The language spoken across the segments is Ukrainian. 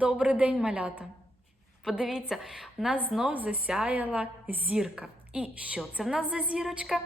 Добрий день, малята! Подивіться, в нас знов засяяла зірка. І що це в нас за зірочка?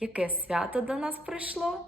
Яке свято до нас прийшло?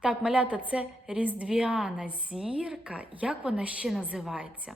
Так, малята, це різдвяна зірка. Як вона ще називається?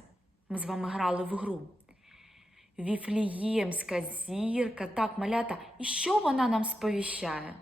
Ми з вами грали в гру. Віфліємська зірка. Так, малята, і що вона нам сповіщає?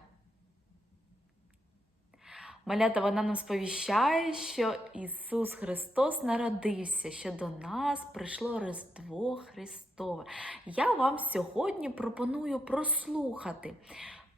Малята вона нам сповіщає, що Ісус Христос народився, що до нас прийшло Різдво Христове. Я вам сьогодні пропоную прослухати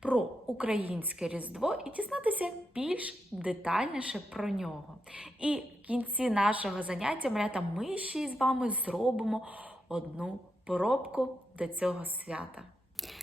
про українське Різдво і дізнатися більш детальніше про нього. І в кінці нашого заняття, малята, ми ще й з вами зробимо одну поробку до цього свята.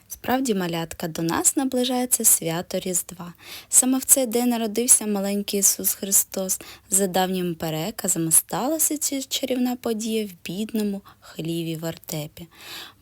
Справді, малятка, до нас наближається свято Різдва. Саме в цей день народився маленький Ісус Христос. За давніми переказами сталася ця чарівна подія в бідному хліві вертепі.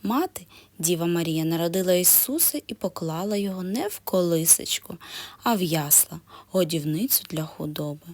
Мати, Діва Марія, народила Ісуса і поклала його не в колисочку, а в ясла, годівницю для худоби.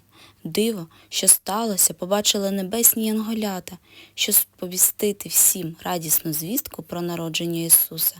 Диво, що сталося, побачили небесні янголята, що сповістити всім радісну звістку про народження Ісуса.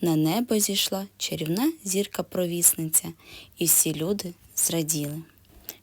На небо зійшла чарівна зірка-провісниця, і всі люди зраділи.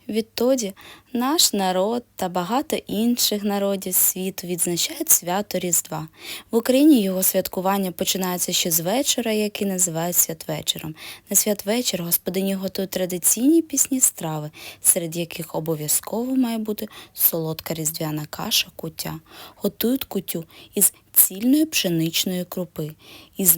Відтоді наш народ та багато інших народів світу відзначають свято Різдва. В Україні його святкування починається ще з вечора, який називають святвечором. На святвечір господині готують традиційні пісні страви, серед яких обов'язково має бути солодка різдвяна каша куття. Готують кутю із цільної пшеничної крупи, із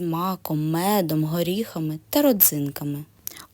маком, медом, горіхами та родзинками.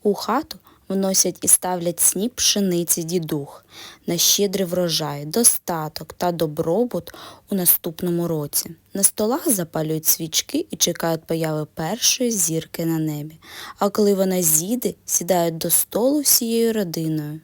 У хату вносять і ставлять сніп пшениці дідух на щедрий врожай, достаток та добробут у наступному році. На столах запалюють свічки і чекають появи першої зірки на небі. А коли вона зійде, сідають до столу всією родиною.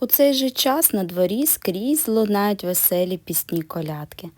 У цей же час на дворі скрізь лунають веселі пісні колядки.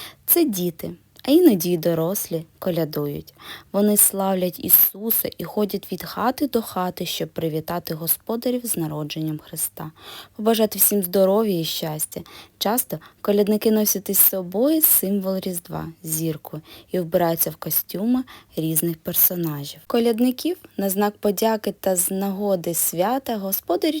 Це діти, а іноді й дорослі колядують. Вони славлять Ісуса і ходять від хати до хати, щоб привітати господарів з народженням Христа, побажати всім здоров'я і щастя. Часто колядники носять із собою символ Різдва, зірку, і вбираються в костюми різних персонажів. Колядників на знак подяки та з нагоди свята господарі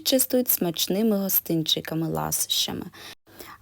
частують смачними гостинчиками, ласощами.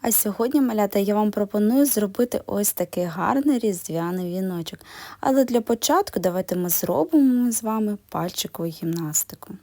А сьогодні, малята, я вам пропоную зробити ось такий гарний різдвяний віночок. Але для початку давайте ми зробимо з вами пальчикову гімнастику.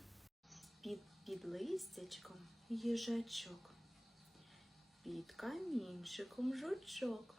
Під, під листячком їжачок, під камінчиком жучок,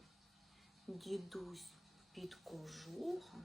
дідусь під кожухом,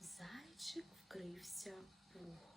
зайчик вкрився пухом.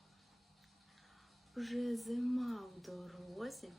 Вже зима в дорозі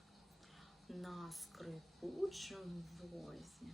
на скрипучому возі.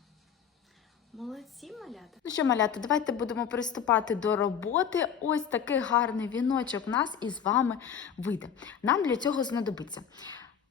Молодці, малята. Ну що, малята, давайте будемо приступати до роботи. Ось такий гарний віночок в нас із вами вийде. Нам для цього знадобиться.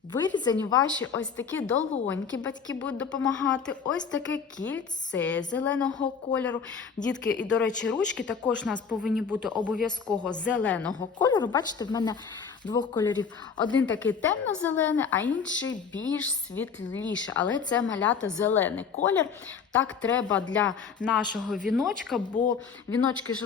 Вирізані ваші ось такі долоньки, батьки будуть допомагати. Ось таке кільце зеленого кольору. Дітки, і, до речі, ручки також у нас повинні бути обов'язково зеленого кольору. Бачите, в мене двох кольорів. Один такий темно-зелений, а інший більш світліший. Але це малята зелений колір. Так треба для нашого віночка, бо віночки ж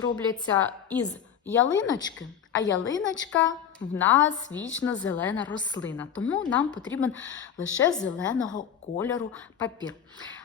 робляться із ялиночки, а ялиночка в нас вічно зелена рослина. Тому нам потрібен лише зеленого кольору папір.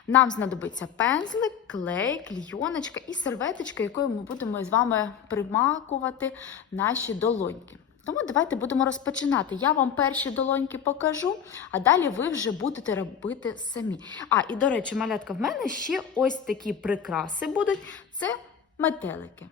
Нам знадобиться пензлик, клей, клійоночка і серветочка, якою ми будемо з вами примакувати наші долоньки. Тому давайте будемо розпочинати. Я вам перші долоньки покажу, а далі ви вже будете робити самі. А, і до речі, малятка, в мене ще ось такі прикраси будуть. Це метелики.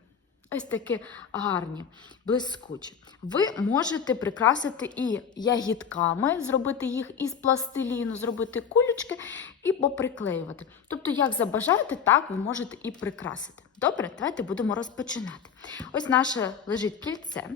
Ось такі гарні, блискучі. Ви можете прикрасити і ягідками, зробити їх із пластиліну, зробити кулючки і поприклеювати. Тобто, як забажаєте, так ви можете і прикрасити. Добре, давайте будемо розпочинати. Ось наше лежить кільце.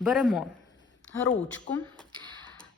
Беремо ручку.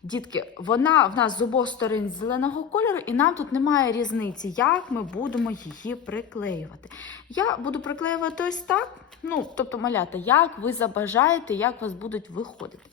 Дітки, вона в нас з обох сторон зеленого кольору, і нам тут немає різниці, як ми будемо її приклеювати. Я буду приклеювати ось так. Ну, тобто, малята, як ви забажаєте, як вас будуть виходити.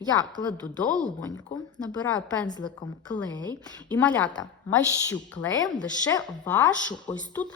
Я кладу долоньку, набираю пензликом клей і малята мащу клеєм лише вашу ось тут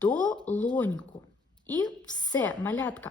долоньку. І все, малятка.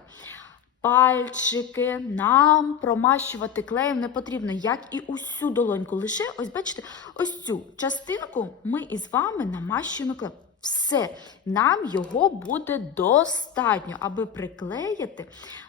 Пальчики нам промащувати клеєм не потрібно, як і усю долоньку. Лише, ось бачите, ось цю частинку ми із вами намащуємо клеєм. Все, нам його буде достатньо, аби приклеїти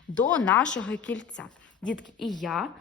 до нашого кільця. Дітки, і я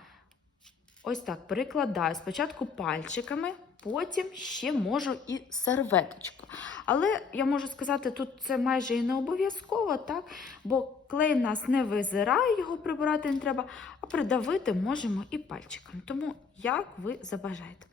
ось так перекладаю спочатку пальчиками, потім ще можу і серветочкою. Але я можу сказати, тут це майже і не обов'язково, так? бо клей в нас не визирає, його прибирати не треба, а придавити можемо і пальчиками. Тому як ви забажаєте.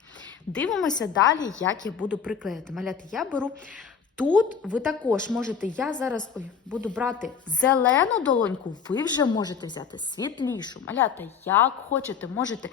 Дивимося далі, як я буду приклеїти. Маляти, я беру. Тут ви також можете, я зараз ой, буду брати зелену долоньку, ви вже можете взяти світлішу. Малята, як хочете, можете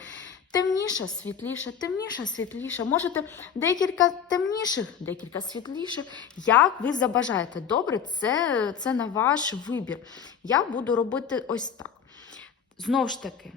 темніша, світліша, темніша, світліша. Можете декілька темніших, декілька світліших. Як ви забажаєте. Добре, це, це на ваш вибір. Я буду робити ось так. Знову ж таки,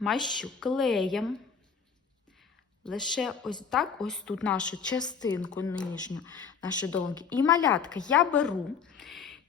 мащу клеєм. Лише ось так, ось тут нашу частинку нижню, нашої долоньки. І малятка я беру,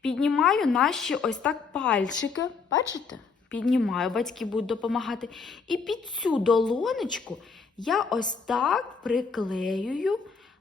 піднімаю наші ось так пальчики. Бачите? Піднімаю, батьки будуть допомагати. І під цю долонечку я ось так приклеюю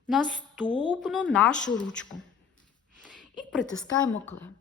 наступну нашу ручку. І притискаємо клеєм.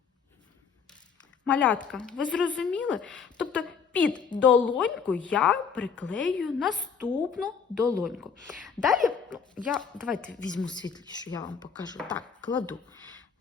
Малятка, ви зрозуміли? Тобто під долоньку я приклею наступну долоньку. Далі, ну, я давайте візьму світлішу, я вам покажу. Так, кладу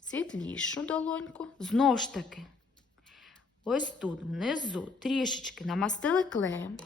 світлішу долоньку. Знову ж таки, ось тут внизу трішечки намастили клеєм.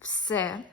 Все.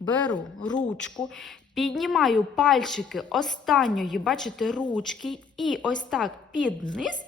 Беру ручку, піднімаю пальчики останньої, бачите, ручки, і ось так під низ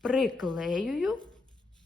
приклеюю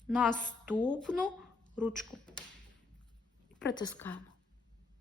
наступну ручку. Притискаємо.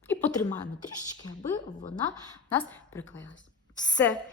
І потримаємо трішечки, аби вона в нас приклеїлась. Все,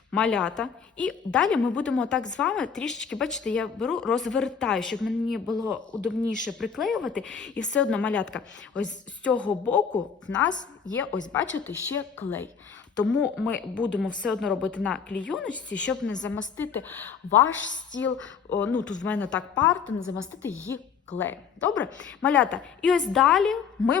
малята. І далі ми будемо так з вами трішечки, бачите, я беру, розвертаю, щоб мені було удобніше приклеювати. І все одно, малятка, ось з цього боку в нас є, ось, бачите, ще клей. Тому ми будемо все одно робити на клійоночці, щоб не замастити ваш стіл. Ну, тут в мене так парта, не замастити її клеєм. Добре? Малята, і ось далі ми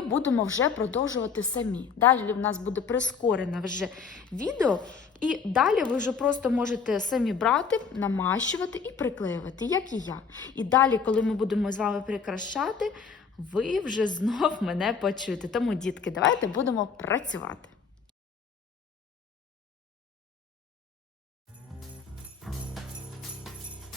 будемо вже продовжувати самі. Далі в нас буде прискорене вже відео. І далі ви вже просто можете самі брати, намащувати і приклеювати, як і я. І далі, коли ми будемо з вами прикрашати, ви вже знов мене почуєте. Тому, дітки, давайте будемо працювати.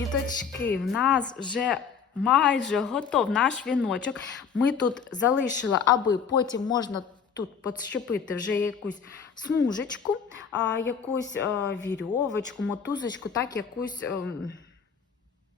Діточки, в нас вже майже готов наш віночок. Ми тут залишили, аби потім можна тут підщепити вже якусь смужечку, а, якусь а, вірьовочку, мотузочку, так, якусь. ем,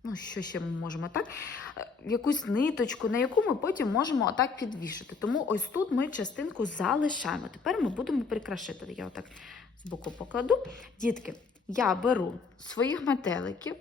Ну, що ще ми можемо так? Якусь ниточку, на яку ми потім можемо отак підвішати. Тому ось тут ми частинку залишаємо. Тепер ми будемо прикрашити. Я отак збоку покладу. Дітки, я беру своїх метеликів,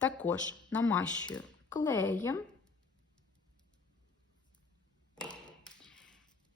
також намащую клеєм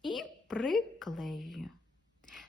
і приклеюю.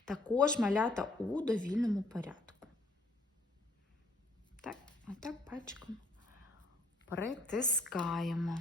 Також малята у довільному порядку. Так, Отак пальчиком притискаємо.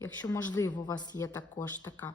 Якщо, можливо, у вас є також така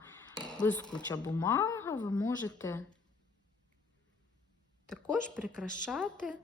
блискуча бумага, ви можете також прикрашати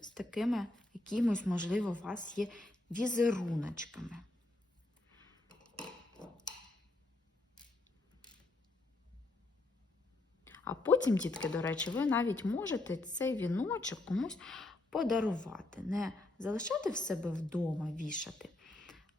з такими якимось, можливо, у вас є візеруночками. А потім, дітки, до речі, ви навіть можете цей віночок комусь подарувати. Не залишати в себе вдома вішати,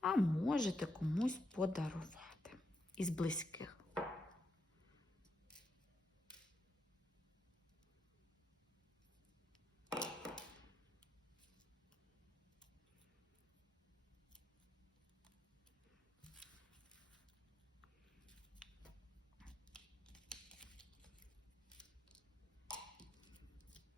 а можете комусь подарувати із близьких.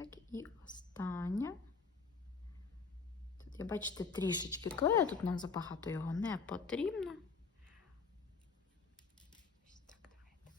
Так, і остання. Тут, я бачите, трішечки клею, тут нам забагато його не потрібно. Ось так, давайте.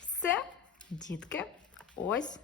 Все, дітки, ось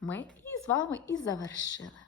ми і з вами і завершили.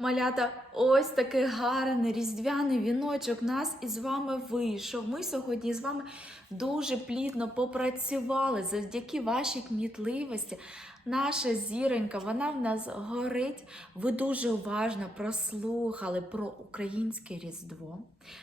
Малята, ось такий гарний різдвяний віночок нас із вами вийшов. Ми сьогодні з вами дуже плідно попрацювали завдяки вашій кмітливості. Наша зіронька, вона в нас горить. Ви дуже уважно прослухали про українське Різдво.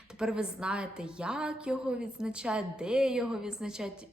Тепер ви знаєте, як його відзначають, де його відзначають.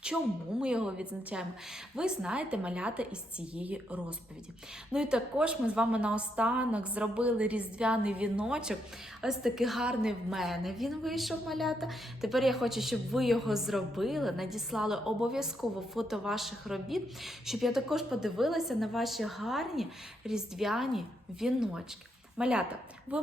Чому ми його відзначаємо? Ви знаєте малята із цієї розповіді. Ну і також ми з вами наостанок зробили різдвяний віночок. Ось такий гарний в мене він вийшов малята. Тепер я хочу, щоб ви його зробили, надіслали обов'язково фото ваших робіт, щоб я також подивилася на ваші гарні різдвяні віночки. Малята, ви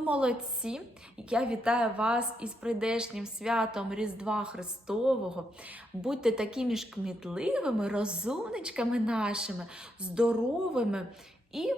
молодці! Я вітаю вас із прийдешнім святом Різдва Христового. Будьте такими ж кмітливими, розумничками нашими, здоровими і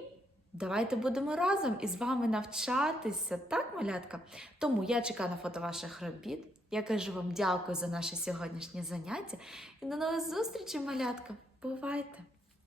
давайте будемо разом із вами навчатися, так, малятка? Тому я чекаю на фото ваших робіт. Я кажу вам дякую за наше сьогоднішнє заняття і до нових зустрічей, малятка. Бувайте!